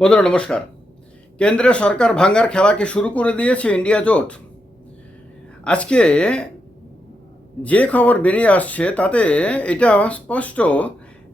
বন্ধুরা, নমস্কার। কেন্দ্রের সরকার ভাঙ্গার খেলাকে শুরু করে দিয়েছে ইন্ডিয়া জোট? আজকে যে খবর বেরিয়ে আসছে, তাতে এটা স্পষ্ট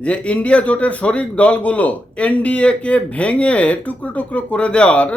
যে ইন্ডিয়া জোটের শরিক দলগুলো এনডিএকে ভেঙে টুকরো টুকরো করে দেওয়ার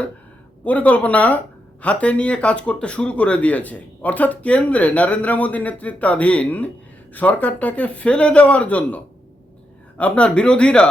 পরিকল্পনা হাতে নিয়ে কাজ করতে শুরু করে দিয়েছে। অর্থাৎ কেন্দ্রে নরেন্দ্র মোদী নেতৃত্বাধীন সরকারটাকে ফেলে দেওয়ার জন্য আপনার বিরোধীরা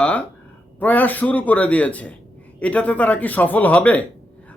প্রয়াস শুরু করে দিয়েছে। এটাতে তারা কি সফল হবে?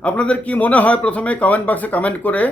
আপনাদের কি মনে হয়? প্রথমে কমেন্ট বক্সে কমেন্ট করে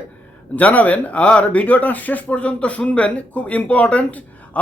জানাবেন। আর ভিডিওটা শেষ পর্যন্ত শুনবেন। খুব ইম্পর্ট্যান্ট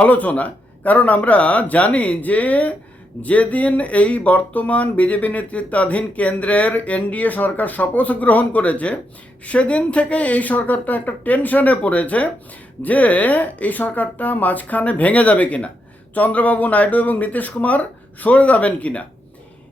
আলোচনা। কারণ আমরা জানি যে যেদিন এই বর্তমান বিজেপি নেতৃত্বাধীন কেন্দ্রের এনডিএ সরকার শপথ গ্রহণ করেছে, সেদিন থেকে এই সরকারটা একটা টেনশনে পড়েছে যে এই সরকারটা মাঝখানে ভেঙে যাবে কিনা। চন্দ্রবাবু নাইডু এবং নীতিশ কুমার সরে যাবেন কিনা।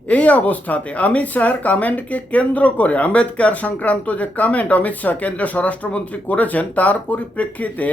এই অবস্থাতে অমিত শাহের কমেন্টকে কেন্দ্র করে আম্বেদকার সংক্রান্ত যে কমেন্ট অমিত শাহ কেন্দ্রীয় স্বরাষ্ট্রমন্ত্রী করেছেন, তার পরিপ্রেক্ষিতে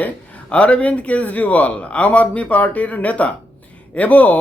অরবিন্দ কেজরিওয়াল আম আদমি পার্টির নেতা এবং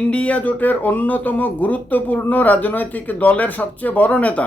ইন্ডিয়া জোটের অন্যতম গুরুত্বপূর্ণ রাজনৈতিক দলের সবচেয়ে বড় নেতা।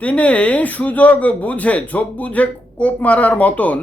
তিনি সুযোগ বুঝে, ঝোপ বুঝে কোপ মারার মতন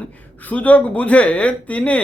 সুযোগ বুঝে তিনি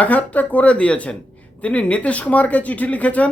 আঘাতটা করে দিয়েছেন। তিনি নীতিশ কুমারকে চিঠি লিখেছেন,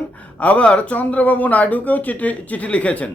আবার চন্দ্রবাবু নাইডুকেও চিঠি চিঠি লিখেছেন।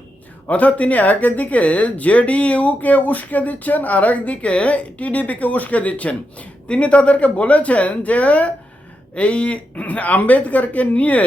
অর্থাৎ তিনি একদিকে জেডিইউকে উস্কে দিচ্ছেন আর একদিকে টিডিপিকে উস্কে দিচ্ছেন। তিনি তাদেরকে বলেছেন যে, এই আম্বেদকরকে নিয়ে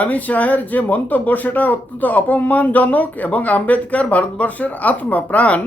অমিত শাহের যে মন্তব্য, সেটা অত্যন্ত অপমানজনক এবং আম্বেদকর ভারতবর্ষের আত্মা প্রাণ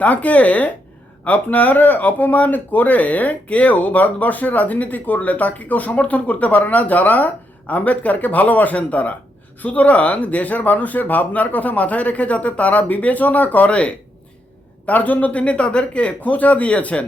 তাকে আপনার অপমান করে কেউ ভারতবর্ষের রাজনীতি করলে তাকে কেউ সমর্থন করতে পারে না, যারা আম্বেদকারকে ভালোবাসেন তারা। সুতরাং দেশের মানুষের ভাবনার কথা মাথায় রেখে যাতে তারা বিবেচনা করে, তার জন্য তিনি তাদেরকে খোঁচা দিয়েছেন।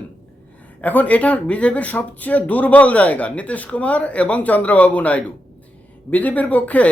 এখন এটা বিজেপির সবচেয়ে দুর্বল জায়গা, নীতিশ কুমার এবং চন্দ্রবাবু নাইডু। বিজেপির পক্ষে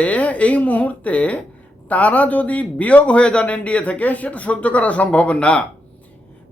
এই মুহূর্তে তারা যদি বিয়োগ হয়ে যান এনডিএ থেকে, সেটা সহ্য করা সম্ভব না।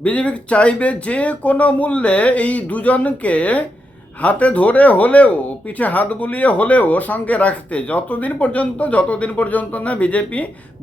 বিজেপি চাইবে যে কোনো মূল্যে এই দুজনকে হাতে ধরে হলেও, পিঠে হাত বুলিয়ে হলেও সঙ্গে রাখতে যতদিন পর্যন্ত যতদিন পর্যন্ত না বিজেপি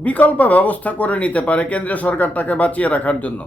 বিকল্প ব্যবস্থা করে নিতে পারে কেন্দ্রীয় সরকারটাকে বাঁচিয়ে রাখার জন্য।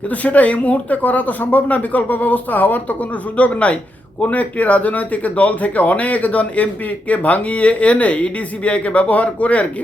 কিন্তু সেটা এই মুহূর্তে করা তো সম্ভব না, বিকল্প ব্যবস্থা হওয়ার তো কোনো সুযোগ নাই। কোনো একটি রাজনৈতিক দল থেকে অনেকজন এমপিকে ভাঙিয়ে এনে, ইডি সিবিআইকে ব্যবহার করে আর কি,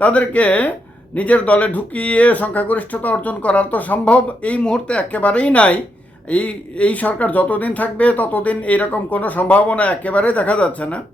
তাদেরকে নিজের দলে ঢুকিয়ে সংখ্যাগরিষ্ঠতা অর্জন করার তো সম্ভব। এই মুহূর্তে একেবারেই নাই। এই এই সরকার যতদিন থাকবে, ততদিন এইরকম কোনো সম্ভাবনা একেবারেই দেখা যাচ্ছে না।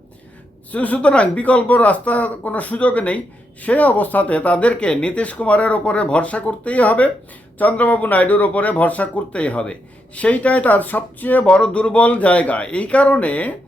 সুতরাং বিকল্প রাস্তা কোনো সুযোগ নেই। সে অবস্থাতে তাদেরকে নীতিশ কুমারের ওপরে ভরসা করতেই হবে, চন্দ্রবাবু নাইডুর ওপরে ভরসা করতেই হবে। সেইটাই তার সবচেয়ে বড় দুর্বল জায়গা। এই কারণে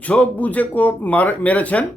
ঝোপ বুঝে কোপ মার- মেরেছেন।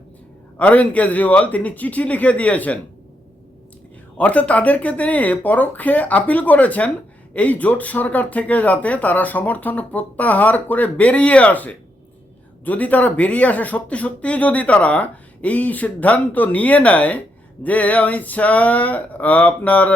অরবিন্দ কেজরিওয়াল, তিনি চিঠি লিখে দিয়েছেন। অর্থাৎ তাদেরকে তিনি পরোক্ষে আপিল করেছেন এই জোট সরকার থেকে যাতে তারা সমর্থন প্রত্যাহার করে বেরিয়ে আসে। যদি তারা বেরিয়ে আসে, সত্যি সত্যিই যদি তারা এই সিদ্ধান্ত নিয়ে নেয় যে অমিত শাহ আপনার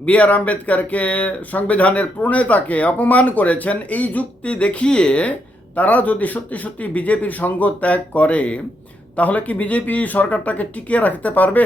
বি আর আম্বেদকরকে সংবিধানের প্রণেতাকে অপমান করেছেন, এই যুক্তি দেখিয়ে তারা যদি সত্যি সত্যি বিজেপির সঙ্গ ত্যাগ করে, তাহলে কি বিজেপি সরকারটাকে টিকিয়ে রাখতে পারবে?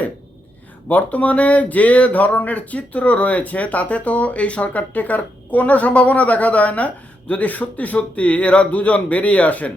বর্তমানে যে ধরনের চিত্র রয়েছে, তাতে তো এই সরকার টেকার কোনো সম্ভাবনা দেখা যায় না। যদি সত্যি সত্যি এরা দুজন বেরিয়ে আসেন,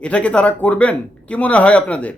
এটা কি তারা করবেন? কি মনে হয় আপনাদের?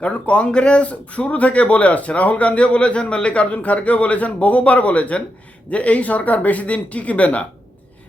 কারণ কংগ্রেস শুরু থেকে বলে আসছে, রাহুল গান্ধীও বলেছেন, মল্লিকার্জুন খার্গেও বলেছেন, বহুবার বলেছেন যে এই সরকার বেশি দিন টিকবে না।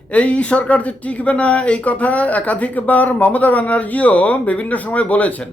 এই সরকার যে টিকবে না, এই কথা একাধিকবার মমতা ব্যানার্জিও বিভিন্ন সময় বলেছেন।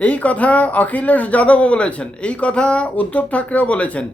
এই কথা অখিলেশ যাদবও বলেছেন, এই কথা উদ্ধব ঠাকরেও বলেছেন।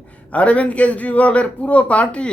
অরবিন্দ কেজরিওয়ালের পুরো পার্টি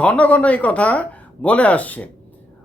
ঘন ঘন এই কথা বলে আসছে।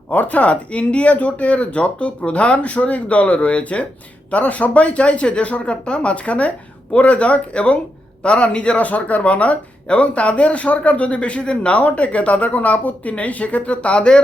অর্থাৎ ইন্ডিয়া জোটের যত প্রধান শরিক দল রয়েছে, তারা সবাই চাইছে যে সরকারটা মাঝখানে পড়ে যাক এবং তারা নিজেরা সরকার বানাক এবং তাদের সরকার যদি বেশি দিন নাও টেকে, তাদের কোনো আপত্তি নেই। সেক্ষেত্রে তাদের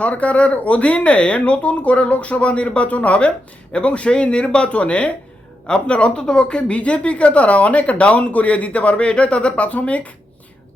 সরকারের অধীনে নতুন করে লোকসভা নির্বাচন হবে এবং সেই নির্বাচনে আপনার অন্ততপক্ষে বিজেপিকে তারা অনেক ডাউন করিয়ে দিতে পারবে, এটাই তাদের প্রাথমিক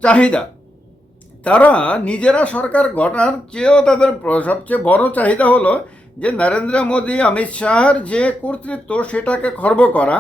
চাহিদা। তারা নিজেরা সরকার গঠনের চেয়েও তাদের সবচেয়ে বড় চাহিদা হলো যে নরেন্দ্র মোদী, অমিত শাহর যে কর্তৃত্ব, সেটাকে খর্ব করা,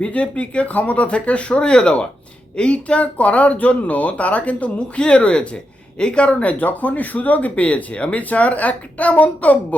বিজেপিকে ক্ষমতা থেকে সরিয়ে দেওয়া। এইটা করার জন্য তারা কিন্তু মুখিয়ে রয়েছে। এই কারণে যখনই সুযোগ পেয়েছে, অমিত শাহর একটা মন্তব্য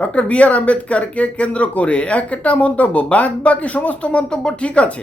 ডক্টর বি আর আম্বেদকারকে কেন্দ্র করে একটা মন্তব্য বাদ বাকি সমস্ত মন্তব্য ঠিক আছে।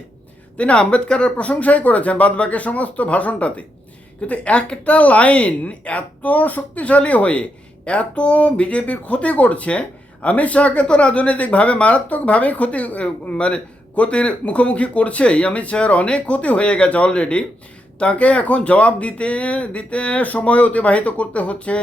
তিনি আম্বেদকারের প্রশংসাই করেছেন বাদ বাকি সমস্ত ভাষণটাতে। কিন্তু একটা লাইন এত শক্তিশালী হয়ে, এত বিজেপির ক্ষতি করছে, অমিত শাহকে তো রাজনৈতিকভাবে মারাত্মকভাবেই ক্ষতি মানে ক্ষতির মুখোমুখি করছেই। অমিত শাহের অনেক ক্ষতি হয়ে গেছে অলরেডি তাকে এখন জবাব দিতে দিতে সময় অতিবাহিত করতে হচ্ছে।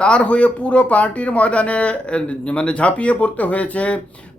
তার হয়ে পুরো পার্টির ময়দানে মানে ঝাঁপিয়ে পড়তে হয়েছে।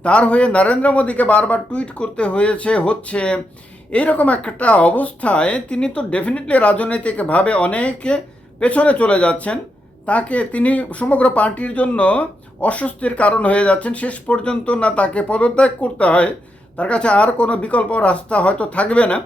তার হয়ে নরেন্দ্র মোদীকে বারবার টুইট করতে হয়েছে, হচ্ছে, এইরকম একটা অবস্থায় তিনি তো ডেফিনেটলি রাজনৈতিকভাবে অনেক পেছনে চলে যাচ্ছেন। তাকে তিনি সমগ্র পার্টির জন্য অস্বস্তির কারণ হয়ে যাচ্ছেন। শেষ পর্যন্ত না তাকে পদত্যাগ করতে হয়। তার কাছে আর কোনো বিকল্প রাস্তা হয়তো থাকবে না।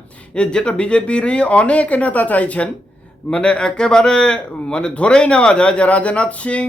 যেটা বিজেপিরই অনেক নেতা চাইছেন মানে একেবারে মানে ধরেই নেওয়া যায় যে রাজনাথ সিং,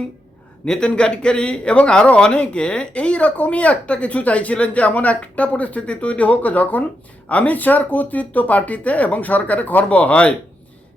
নিতিন গাডকারি এবং আরও অনেকে এই রকমই একটা কিছু চাইছিলেন যে এমন একটা পরিস্থিতি তৈরি হোক যখন অমিত শাহর কর্তৃত্ব পার্টিতে এবং সরকারে খর্ব হয়।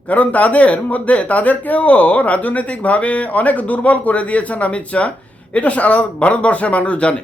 কারণ তাদের মধ্যে, তাদেরকেও রাজনৈতিকভাবে অনেক দুর্বল করে দিয়েছেন অমিত শাহ। এটা সারা ভারতবর্ষের মানুষ জানে।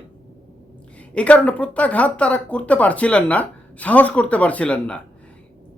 এই কারণে প্রত্যাঘাত তারা করতে পারছিলেন না, সাহস করতে পারছিলেন না।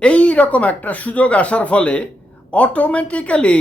এই রকম একটা সুযোগ আসার ফলে অটোমেটিক্যালি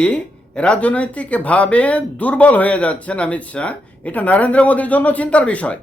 রাজনৈতিকভাবে দুর্বল হয়ে যাচ্ছেন অমিত শাহ। এটা নরেন্দ্র মোদীর জন্য চিন্তার বিষয়।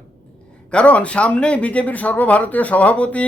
কারণ সামনে বিজেপির সর্বভারতীয় সভাপতি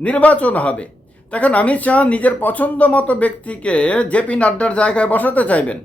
নির্বাচন হবে। তখন অমিত শাহ নিজের পছন্দ মতো ব্যক্তিকে জেপি নাড্ডার জায়গায় বসাতে চাইবেন।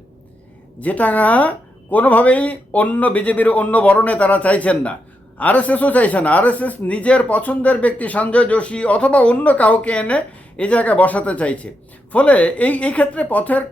যেটা কোনোভাবেই অন্য বিজেপির অন্য বরণে তারা চাইছেন না। আরএসএসও চাইছে না। আরএসএস নিজের পছন্দের ব্যক্তি সঞ্জয় যোশী অথবা অন্য কাউকে এনে এই জায়গায় বসাতে চাইছে। ফলে এই এই ক্ষেত্রে পথের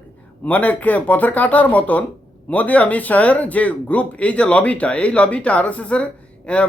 মানে পথের কাটার মতন মোদি অমিত শাহের যে গ্রুপ, এই যে লবিটা, এই লবিটা আরএসএসের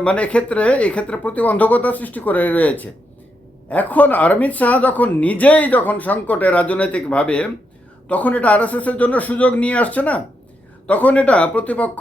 মানে ক্ষেত্রে, এই ক্ষেত্রে প্রতিবন্ধকতা সৃষ্টি করে রয়েছে। এখন অমিত শাহ যখন নিজেই যখন সংকটে রাজনৈতিকভাবে, তখন এটা আরএসএসের জন্য সুযোগ নিয়ে আসছে না। তখন এটা প্রতিপক্ষ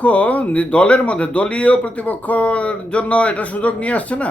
দলের মধ্যে, দলীয় প্রতিপক্ষর জন্য এটা সুযোগ নিয়ে আসছে না।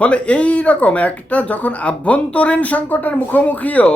ফলে এই রকম একটা যখন আভ্যন্তরীণ সংকটের মুখোমুখিও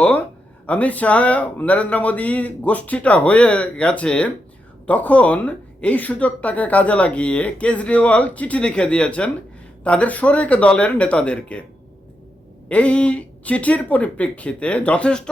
অমিত শাহ, নরেন্দ্র মোদী গোষ্ঠীটা হয়ে গেছে, তখন এই সুযোগটাকে কাজে লাগিয়ে কেজরিওয়াল চিঠি লিখে দিয়েছেন তাদের শরিক দলের নেতাদেরকে। এই চিঠির পরিপ্রেক্ষিতে যথেষ্ট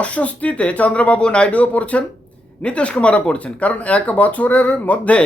অস্বস্তিতে চন্দ্রবাবু নাইডুও পড়ছেন, নীতিশ কুমারও পড়ছেন, কারণ এক বছরের মধ্যে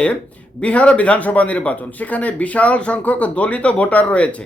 বিহারে বিধানসভা নির্বাচন, সেখানে বিশাল সংখ্যক দলিত ভোটার রয়েছে।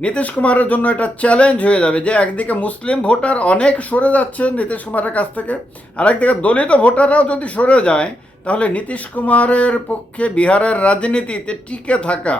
নীতিশ কুমারের জন্য এটা চ্যালেঞ্জ হয়ে যাবে যে একদিকে মুসলিম ভোটার অনেক সরে যাচ্ছে নীতিশ কুমারের কাছ থেকে আর একদিকে দলিত ভোটাররাও যদি সরে যায়, তাহলে নীতিশ কুমারের পক্ষে বিহারের রাজনীতিতে টিকে থাকা,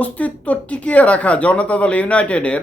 অস্তিত্ব টিকিয়ে রাখা জনতা দল ইউনাইটেডের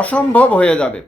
অসম্ভব হয়ে যাবে।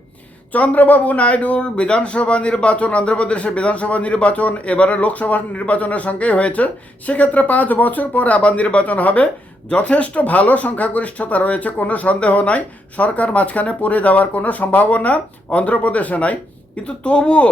চন্দ্রবাবু নাইডুর বিধানসভা নির্বাচন, অন্ধ্রপ্রদেশের বিধানসভা নির্বাচন এবারে লোকসভা নির্বাচনের সঙ্গেই হয়েছে। সেক্ষেত্রে পাঁচ বছর পরে আবার নির্বাচন হবে। যথেষ্ট ভালো সংখ্যাগরিষ্ঠতা রয়েছে, কোনো সন্দেহ নাই। সরকার মাঝখানে পড়ে যাওয়ার কোনো সম্ভাবনা অন্ধ্রপ্রদেশে নাই। কিন্তু তবুও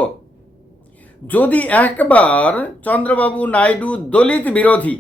যদি একবার চন্দ্রবাবু নাইডু দলিত বিরোধী,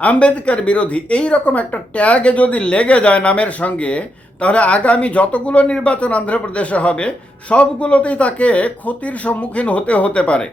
আম্বেদকর বিরোধী এই রকম একটা ট্যাগে যদি লেগে যায় নামের সঙ্গে, তাহলে আগামী যতগুলো নির্বাচন অন্ধ্রপ্রদেশে হবে, সবগুলোতেই তাকে ক্ষতির সম্মুখীন হতে হতে পারে।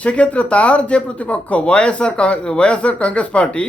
সেক্ষেত্রে তার যে প্রতিপক্ষ, ওয়াইএসআর ওয়াইএসআর কংগ্রেস পার্টি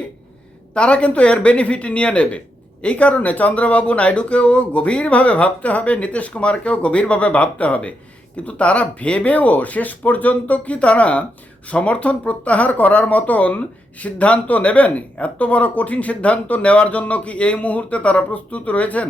তারা কিন্তু এর বেনিফিট নিয়ে নেবে। এই কারণে চন্দ্রবাবু নাইডুকেও গভীরভাবে ভাবতে হবে, নীতিশ কুমারকেও গভীরভাবে ভাবতে হবে। কিন্তু তারা ভেবেও শেষ পর্যন্ত কি তারা সমর্থন প্রত্যাহার করার মতন সিদ্ধান্ত নেবেন? এত বড় কঠিন সিদ্ধান্ত নেওয়ার জন্য কি এই মুহূর্তে তারা প্রস্তুত রয়েছেন?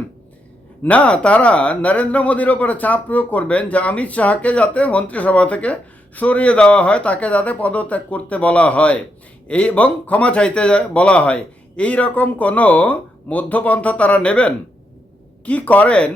না, তারা নরেন্দ্র মোদীর ওপরে চাপ প্রয়োগ করবেন যে অমিত শাহকে যাতে মন্ত্রিসভা থেকে সরিয়ে দেওয়া হয়, তাকে যাতে পদত্যাগ করতে বলা হয়। এবং ক্ষমা চাইতে বলা হয়। এই রকম কোনো মধ্যপন্থা তারা নেবেন? কি করেন?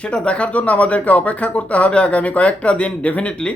সেটা দেখার জন্য আমাদেরকে অপেক্ষা করতে হবে আগামী কয়েকটা দিন ডেফিনেটলি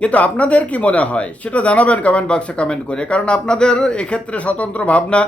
কিন্তু আপনাদের কি মনে হয়? সেটা জানাবেন কমেন্ট বক্সে কমেন্ট করে। কারণ আপনাদের এক্ষেত্রে স্বতন্ত্র ভাবনা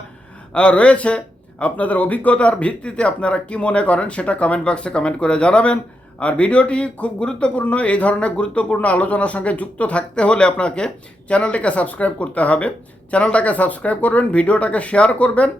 রয়েছে। আপনাদের অভিজ্ঞতার ভিত্তিতে আপনারা কি মনে করেন সেটা কমেন্ট বক্সে কমেন্ট করে জানাবেন। আর ভিডিওটি খুব গুরুত্বপূর্ণ, এই ধরনের গুরুত্বপূর্ণ আলোচনার সঙ্গে যুক্ত থাকতে হলে আপনাকে চ্যানেলটিকে সাবস্ক্রাইব করতে হবে। চ্যানেলটাকে সাবস্ক্রাইব করবেন, ভিডিওটাকে শেয়ার করবেন।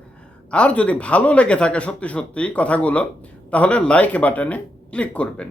আর যদি ভালো লেগে থাকে সত্যি সত্যি কথাগুলো, তাহলে লাইক বাটনে ক্লিক করবেন।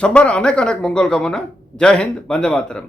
সবার অনেক অনেক মঙ্গল কামনা। জয় হিন্দ, বন্দে মাতরম।